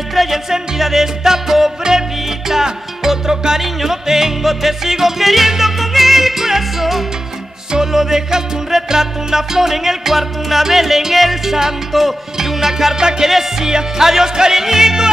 estrella encendida de esta pobre vida. Otro cariño no tengo, te sigo queriendo con el corazón. Solo dejaste un retrato, una flor en el cuarto, una vela en el santo y una carta que decía adiós cariñito,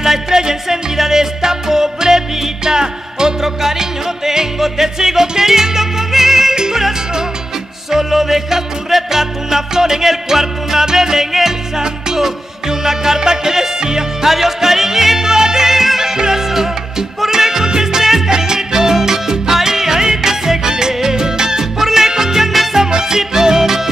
la estrella encendida de esta pobre vida. Otro cariño no tengo, te sigo queriendo con el corazón. Solo dejas tu retrato, una flor en el cuarto, una vela en el santo y una carta que decía adiós.